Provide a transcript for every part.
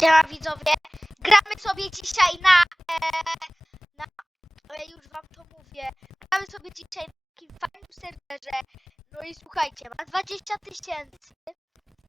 Siema widzowie, gramy sobie dzisiaj na, e, na e, już wam to mówię, gramy sobie dzisiaj na takim fajnym serwerze, no i słuchajcie, mam 20 tysięcy,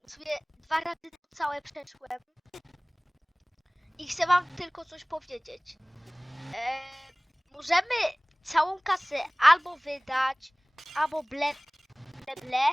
sobie dwa razy to całe przeszłem. I chcę wam tylko coś powiedzieć. E, możemy całą kasę albo wydać, albo ble, ble, ble,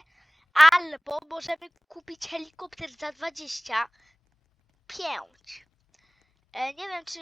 albo możemy kupić helikopter za 20 pięć. E, nie wiem czy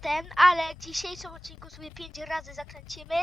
ten, ale w dzisiejszym odcinku sobie pięć razy zakręcimy.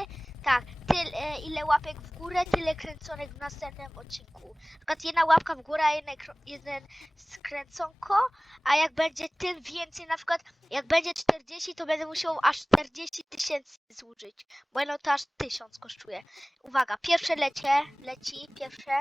Tak, tyle, ile łapek w górę, tyle kręconek w następnym odcinku. Na przykład jedna łapka w górę, jeden, jeden skręconko, a jak będzie tym więcej, na przykład jak będzie 40, to będę musiał aż 40 tysięcy zużyć, bo no to aż 1000 kosztuje. Uwaga, pierwsze lecie, leci, pierwsze.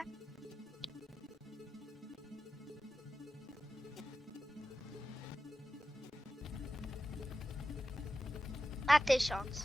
Na tysiąc.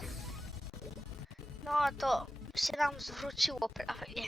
No to się nam zwróciło prawie.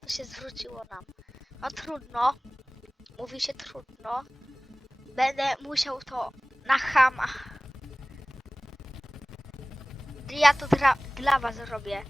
To się zwróciło nam. No trudno. Mówi się trudno. Będę musiał to na chama. Ja to dla was robię.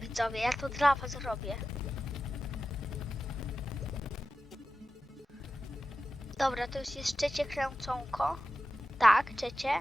Widzowie, ja to dla was robię. Dobra, to już jest trzecie kręconko. Tak, trzecie.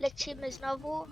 Lecimy znowu.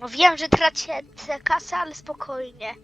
No wiem, że tracę tę kasę, ale spokojnie.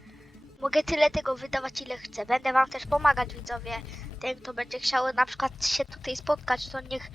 Mogę tyle tego wydawać, ile chcę. Będę wam też pomagać, widzowie. Ten, kto będzie chciał na przykład się tutaj spotkać, to niech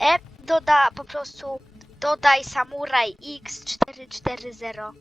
e, doda po prostu dodaj Samuraj X440.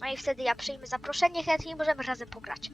No i wtedy ja przyjmę zaproszenie, chętnie możemy razem pograć.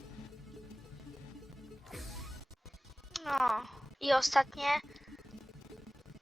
No i ostatnie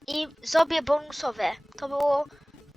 i zrobię bonusowe. To było.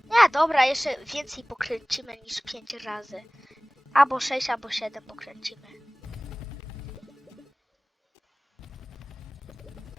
Nie, dobra, jeszcze więcej pokręcimy niż 5 razy. Albo 6, albo 7 pokręcimy.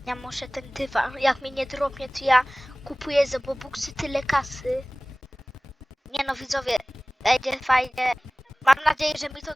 Ja muszę ten dywan. Jak mnie nie dropnie, to ja kupuję za bobuksy tyle kasy. Nie no, widzowie, będzie fajnie. Mam nadzieję, że mi to.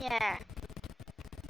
Nie.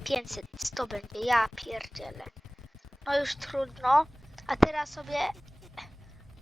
500, 100 będzie. Ja pierdzielę. No już trudno. A teraz sobie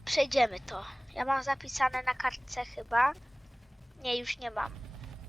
przejdziemy to. Ja mam zapisane na kartce chyba. Nie, już nie mam.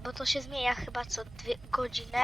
Bo to się zmienia chyba co dwie godziny.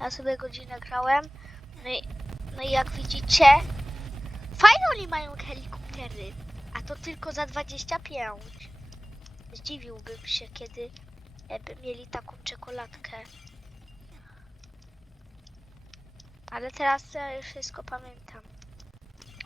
Ja sobie godzinę grałem. No i, no i jak widzicie, fajne oni mają helikoptery. A to tylko za 25. Zdziwiłbym się, kiedy by mieli taką czekoladkę. Ale teraz ja już wszystko pamiętam.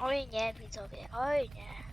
Oj nie, widzowie, oj nie.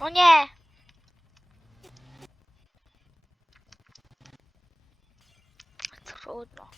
No nie! Trudno.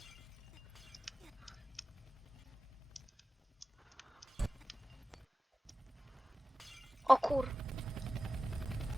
O kur...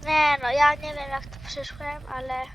Nie no, ja nie wiem jak to przyszłem, ale...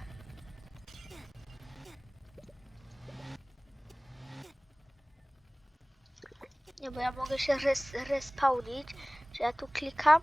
Nie, bo ja mogę się res respawnić, że ja tu klikam.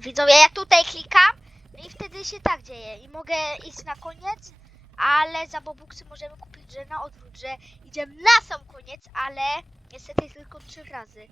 Widzowie, ja tutaj klikam i wtedy się tak dzieje i mogę iść na koniec, ale za bobuksy możemy kupić, że na odwrót, że idziemy na sam koniec, ale niestety tylko trzy razy.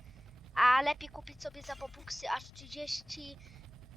A lepiej kupić sobie za bobuksy aż 30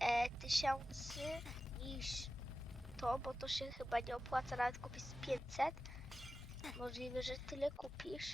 e, tysięcy niż to, bo to się chyba nie opłaca nawet kupić z 500. Możliwe, że tyle kupisz.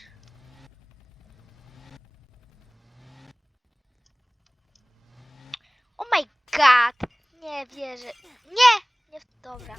Oh my god! Nie wierzę. Nie! Nie, dobra.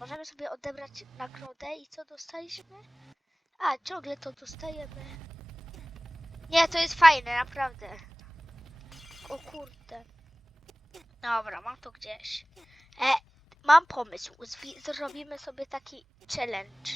Możemy sobie odebrać nagrodę i co dostaliśmy? A, ciągle to dostajemy. Nie, to jest fajne, naprawdę. O kurde. Dobra, mam to gdzieś. E, mam pomysł. Zwi- zrobimy sobie taki challenge.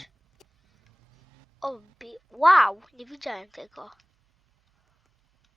Obi. Wow, nie widziałem tego.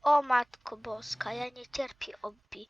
O matko boska, ja nie cierpię obi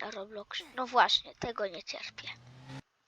na Robloxie. No właśnie, tego nie cierpię.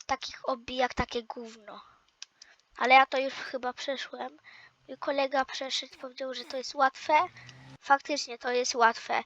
Takich obi jak takie gówno. Ale ja to już chyba przeszłem. Mój kolega przeszedł, powiedział, że to jest łatwe. Faktycznie to jest łatwe.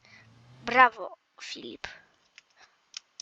Brawo, Filip.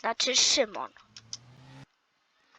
Znaczy Szymon.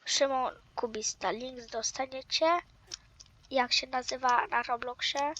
Szymon Kubista. Link dostaniecie. Jak się nazywa na Robloxie.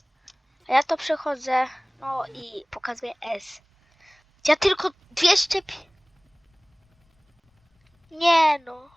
A ja to przechodzę No i pokazuję S. Ja tylko 200... Nie no.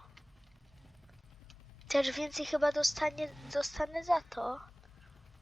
Też więcej chyba dostanie, dostanę za to.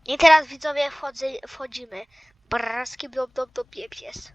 I teraz widzowie wchodzę, wchodzimy. Braski blop blop blop pies.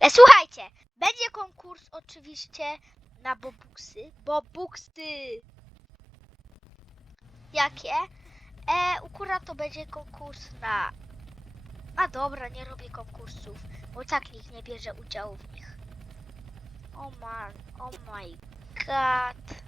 E, słuchajcie, będzie konkurs oczywiście na bobuksy. Bobuksy! Jakie? E, akurat to będzie konkurs na... A dobra, nie robię konkursów, bo tak nikt nie bierze udziału w nich. O man, oh my god.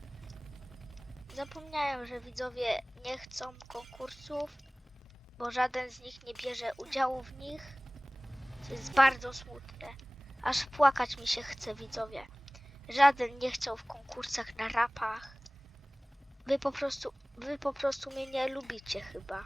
Zapomniałem, że widzowie nie chcą konkursów, bo żaden z nich nie bierze udziału w nich. To jest bardzo smutne. Aż płakać mi się chce, widzowie. Żaden nie chciał w konkursach na rapach. Wy po prostu, wy po prostu mnie nie lubicie chyba.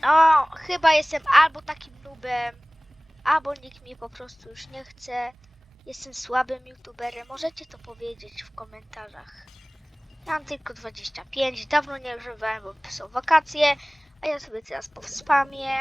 No, chyba jestem albo takim nubem, albo nikt mnie po prostu już nie chce. Jestem słabym youtuberem. Możecie to powiedzieć w komentarzach. Mam tylko 25. Dawno nie używałem, bo są wakacje. A ja sobie teraz powspamię.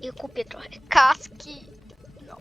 I kupię trochę kaski. No.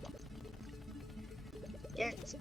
Więc.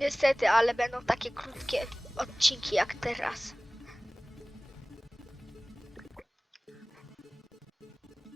Niestety, ale będą takie krótkie odcinki jak teraz.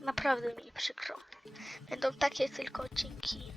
Naprawdę mi przykro. Będą takie tylko odcinki.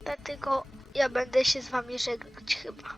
Dlatego ja będę się z wami żegnać chyba.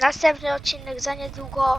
Następny odcinek za niedługo.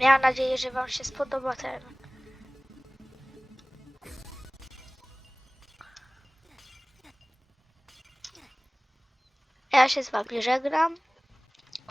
Miałam nadzieję, że wam się spodoba ten. Ja się z wami żegnam.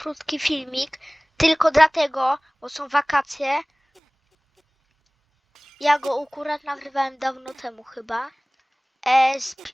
Krótki filmik. Tylko dlatego, bo są wakacje. Ja go akurat nagrywałem dawno temu chyba. E, z pi-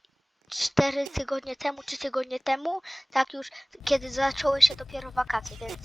cztery tygodnie temu, czy tygodnie temu. Tak już, kiedy zaczęły się dopiero wakacje, więc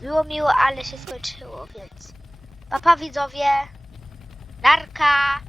było miło, ale się skończyło, więc papa widzowie. Narka.